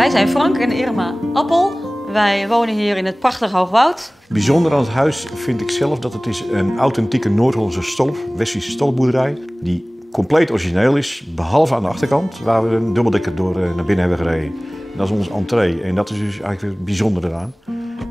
Wij zijn Frank en Irma Appel. Wij wonen hier in het prachtige Hoogwoud. Bijzonder aan het huis vind ik zelf dat het is een authentieke Noord-Hollandse stolp, Westfriese stolpboerderij, die compleet origineel is, behalve aan de achterkant, waar we een dubbeldekker door eh, naar binnen hebben gereden. Dat is ons entree en dat is dus eigenlijk het bijzondere eraan.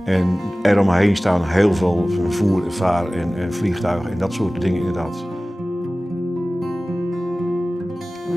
En eromheen staan heel veel voer, vaar en, en vliegtuigen en dat soort dingen inderdaad.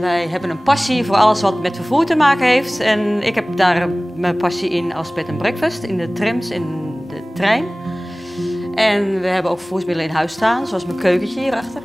Wij hebben een passie voor alles wat met vervoer te maken heeft. En ik heb daar mijn passie in als bed and breakfast, in de trams en de trein. En we hebben ook vervoersmiddelen in huis staan, zoals mijn keukentje hierachter.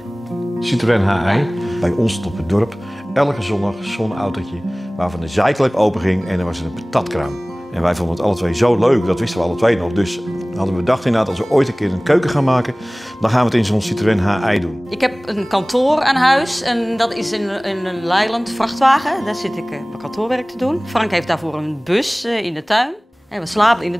Citroën HI, bij ons op het dorp, elke zondag zo'n autootje waarvan de zijklep open ging en er was een patatkraam. En wij vonden het alle twee zo leuk, dat wisten we alle twee nog. Dus hadden we bedacht inderdaad, als we ooit een keer een keuken gaan maken, dan gaan we het in zo'n Citroën HI doen. Ik heb een kantoor aan huis en dat is in, een Leiland vrachtwagen. Daar zit ik uh, mijn kantoorwerk te doen. Frank heeft daarvoor een bus uh, in de tuin. En we slapen in de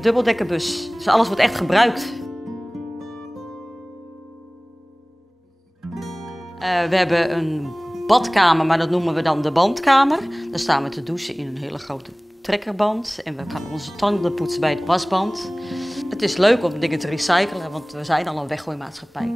dubbeldekkerbus. Dus alles wordt echt gebruikt. Uh, we hebben een badkamer, maar dat noemen we dan de bandkamer. Daar staan we te douchen in een hele grote trekkerband. En we gaan onze tanden poetsen bij de wasband. Het is leuk om dingen te recyclen, want we zijn al een weggooimaatschappij.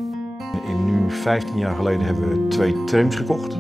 In nu 15 jaar geleden hebben we twee trams gekocht.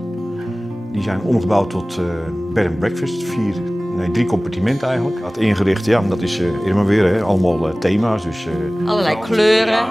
Die zijn omgebouwd tot uh, bed and breakfast. Vier, nee, drie compartimenten eigenlijk. Had ingericht, ja, dat is uh, helemaal weer hè, allemaal uh, thema's. Dus, Allerlei kleuren.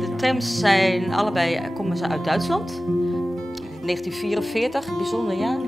de trams zijn allebei, komen ze uit Duitsland. 1944, bijzonder jaar.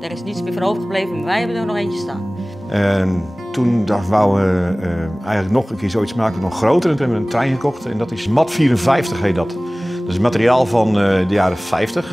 Daar is niets meer van overgebleven, maar wij hebben er nog eentje staan. En toen dacht, we uh, eigenlijk nog een keer zoiets maken, nog groter. En toen hebben we een trein gekocht en dat is MAT 54 heet dat. Dat is materiaal van uh, de jaren 50.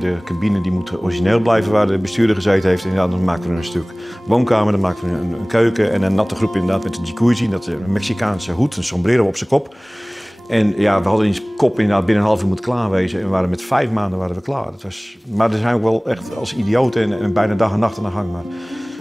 De cabine die moet origineel blijven waar de bestuurder gezeten heeft. En ja, dan maken we een stuk woonkamer, dan maken we een, keuken en een natte groep inderdaad met een jacuzzi. Dat is een Mexicaanse hoed, een sombrero op zijn kop. En ja, we hadden in kop inderdaad binnen een half uur moet klaar En waren met vijf maanden waren we klaar. Dat was, maar er zijn ook wel echt als idioten en, en bijna dag en nacht aan de gang. Maar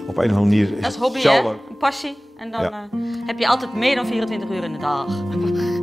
op een of andere manier is Dat is hobby, hè? Een passie. En dan ja. uh, heb je altijd meer dan 24 uur in de dag.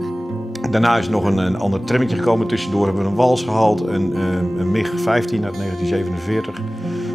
Daarna is nog een, een ander trammetje gekomen. Tussendoor hebben we een wals gehaald, een, uh, een MiG 15 uit 1947.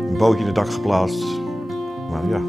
Een bootje in het dak geplaatst. Maar ja,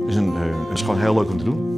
het is, een, het is gewoon heel leuk om te doen.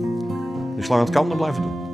Dus lang het kan, dan blijven doen.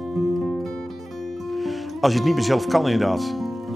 Als je het niet meer zelf kan inderdaad,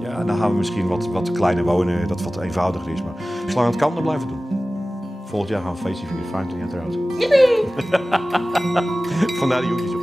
ja, dan gaan we misschien wat, wat kleiner wonen, dat wat eenvoudiger is. Maar zolang het kan, dan blijven doen. Volgend jaar gaan we feestje vieren, 25 jaar trouwens. Vandaar de joetjes op.